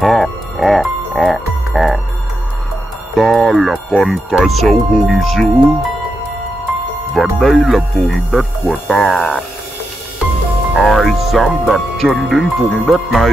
Ha ha ha ha Ta là con cá sấu hung dữ. Và đây là vùng đất của ta. Ai dám đặt chân đến vùng đất này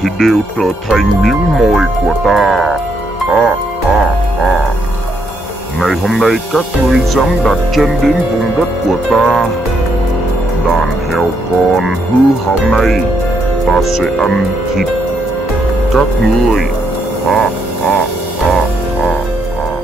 Thì đều trở thành miếng mồi của ta. Ha ha ha. Ngày hôm nay các ngươi dám đặt chân đến vùng đất của ta. Đàn heo con hư hỏng này Ta sẽ ăn thịt các ngươi. Ha ha ha ha ha.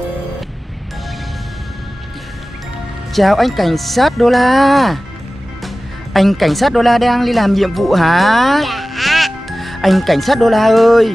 Chào anh cảnh sát Đô La. Anh cảnh sát Đô La đang đi làm nhiệm vụ hả? Dạ. Anh cảnh sát Đô La ơi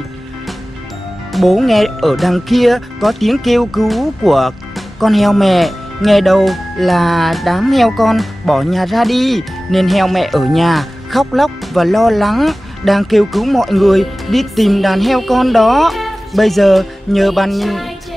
Bố nghe ở đằng kia có tiếng kêu cứu của con heo mẹ. Nghe đầu là đám heo con bỏ nhà ra đi Nên heo mẹ ở nhà khóc lóc và lo lắng đang kêu cứu mọi người đi tìm đàn heo con đó Bây giờ, nhờ ban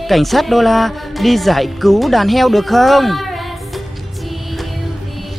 cảnh sát đô la đi giải cứu đàn heo được không?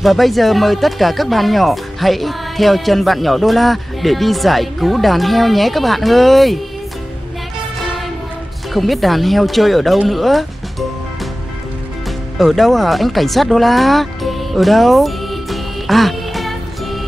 Và bây giờ mời tất cả các bạn nhỏ hãy theo chân bạn nhỏ đô la để đi giải cứu đàn heo nhé các bạn ơi Không biết đàn heo chơi ở đâu nữa Ở đâu hả anh cảnh sát đô la? Ở đâu? À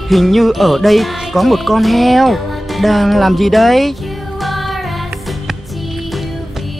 Hình như ở đây có một con heo Đang làm gì đây?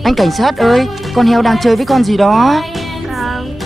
Anh cảnh sát ơi Con heo đang chơi với con gì đó Con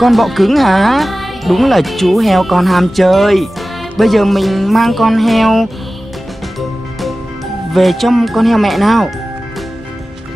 Con bọ cứng hả? Đúng là chú heo con ham chơi Bây giờ mình mang con heo Về cho con heo mẹ nào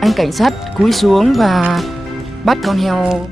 Anh cảnh sát cúi xuống và bắt con heo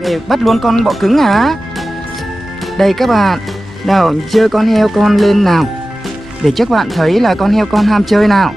Về bắt luôn con bọ cứng hả? Đây các bạn nào, chơi con heo con lên nào. Để cho các bạn thấy là con heo con ham chơi nào.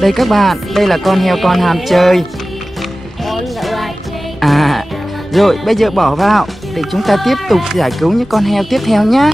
Đây các bạn, Đây là con heo con ham chơi. À Rồi, bây giờ bỏ vào Để chúng ta tiếp tục giải cứu những con heo tiếp theo nhé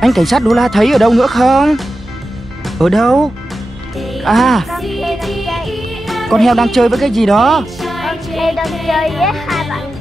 Anh cảnh sát Đô La thấy ở đâu nữa không? Ở đâu? À Con heo đang chơi với cái gì đó Con heo đang chơi với hai bạn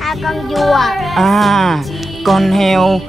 Hai con rùa À con heo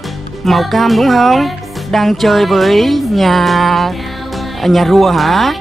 màu cam đúng không? Đang chơi với nhà nhà rùa hả?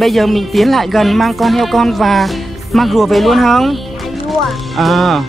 Bây giờ mình tiến lại gần mang con heo con và mang rùa về luôn không? Rùa À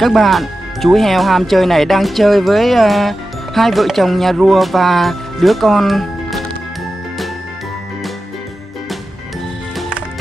các bạn chú heo ham chơi này đang chơi với uh, hai vợ chồng nhà rùa và đứa con.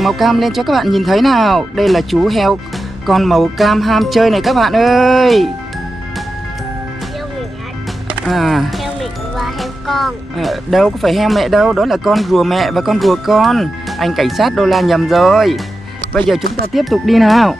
Màu cam lên cho các bạn nhìn thấy nào. Đây là chú heo con màu cam ham chơi này các bạn ơi. À. Heo mẹ và heo con. Ờ, đâu có phải heo mẹ đâu đó là con rùa mẹ và con rùa con. Anh cảnh sát đô la nhầm rồi. Bây giờ chúng ta tiếp tục đi nào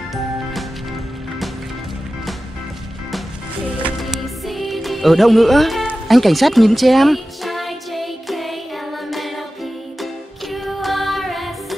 ở đâu nữa anh cảnh sát nhìn xem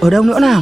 Ở đâu nữa nào?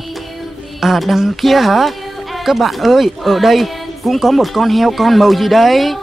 À đằng kia hả? Các bạn ơi, ở đây cũng có một con heo con màu gì đây?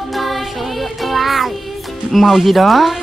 Màu gì đó?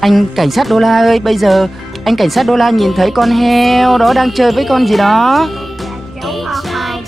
Anh cảnh sát đô la ơi, bây giờ anh cảnh sát đô la nhìn thấy con heo đó đang chơi với con gì đó?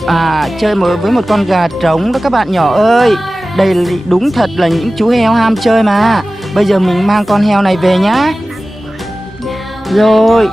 À, chơi một với một con gà trống đó các bạn nhỏ ơi. Đây đúng thật là những chú heo ham chơi mà. Bây giờ mình mang con heo này về nhá. Rồi,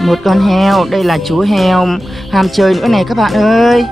một con heo, đây là chú heo ham chơi nữa này các bạn ơi.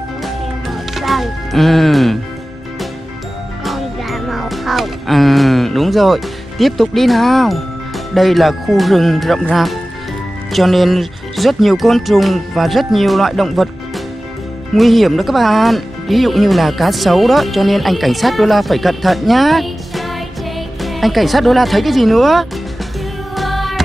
Ừ, Con gà màu hồng ừ, đúng rồi. Tiếp tục đi nào. Đây là khu rừng rậm rạp. Cho nên rất nhiều côn trùng và rất nhiều loại động vật nguy hiểm đó các bạn. Ví dụ như là cá sấu đó, cho nên anh cảnh sát đô la phải cẩn thận nhá. Anh cảnh sát đô la thấy cái gì nữa?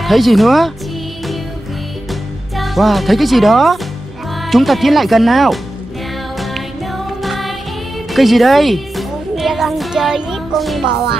Thấy gì nữa? Wow, thấy cái gì đó? Chúng ta tiến lại gần nào. Cái gì đây? Đang chơi với con bò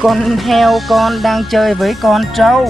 Con heo con đang chơi với con trâu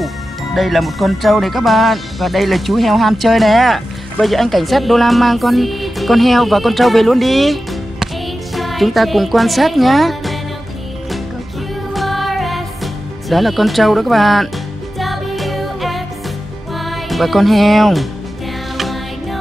Đây là một con trâu này các bạn. Và đây là chú heo ham chơi nè. Bây giờ anh cảnh sát Đô La mang con con heo và con trâu về luôn đi. Chúng ta cùng quan sát nhé Đó là con trâu đó các bạn. Và con heo.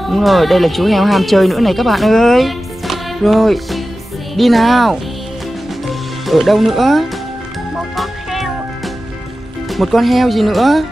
Đúng rồi, đây là chú heo ham chơi nữa này các bạn ơi. Rồi, đi nào. Ở đâu nữa? Một con heo. Một con heo gì nữa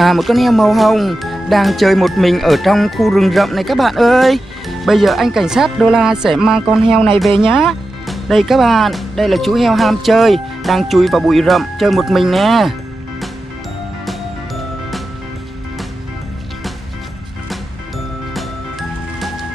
À một con heo màu hồng Đang chơi một mình ở trong khu rừng rậm này các bạn ơi. Bây giờ anh cảnh sát Đô La sẽ mang con heo này về nhá. Đây các bạn, Đây là chú heo ham chơi, Đang chui vào bụi rậm chơi một mình nè.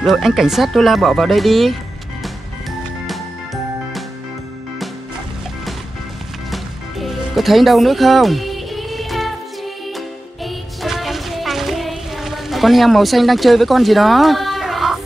Rồi, anh cảnh sát Đô La bỏ vào đây đi. Có thấy đâu nữa không? Con heo màu xanh đang chơi với con gì đó.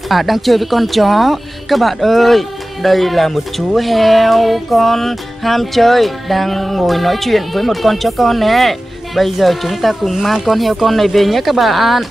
À đang chơi với con chó. Các bạn ơi, Đây là một chú heo con ham chơi Đang ngồi nói chuyện với một con chó con nè. Bây giờ chúng ta cùng mang con heo con này về nhé các bạn.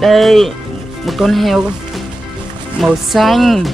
Đây, Một con heo màu xanh.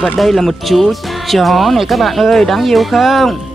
Và đây là một chú chó này các bạn ơi, Đáng yêu không?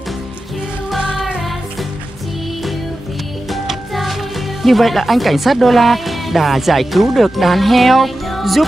Như vậy là anh cảnh sát đô la đã giải cứu được đàn heo giúp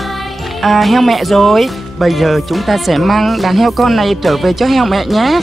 à, heo mẹ rồi. Bây giờ chúng ta sẽ mang đàn heo con này trở về cho heo mẹ nhé.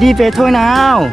Đi về thôi nào.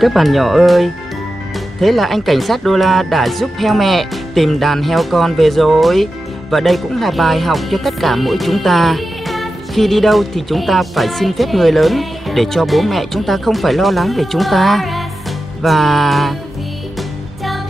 Các bạn nhỏ ơi, thế là anh cảnh sát đô la đã giúp heo mẹ tìm đàn heo con về rồi. Và đây cũng là bài học cho tất cả mỗi chúng ta. Khi đi đâu thì chúng ta phải xin phép người lớn để cho bố mẹ chúng ta không phải lo lắng về chúng ta. Và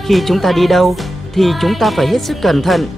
khi chúng ta đi đâu thì chúng ta phải hết sức cẩn thận.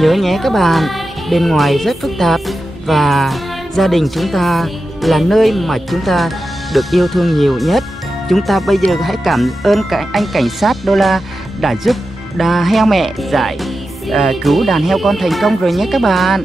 Nhớ nhé các bạn, bên ngoài rất phức tạp và gia đình chúng ta là nơi mà chúng ta được yêu thương nhiều nhất. Chúng ta bây giờ hãy cảm ơn cả anh cảnh sát đô la đã giúp đà heo mẹ giải uh, cứu đàn heo con thành công rồi nhé các bạn.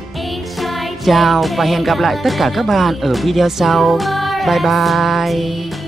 Chào và hẹn gặp lại tất cả các bạn ở video sau. Bye bye.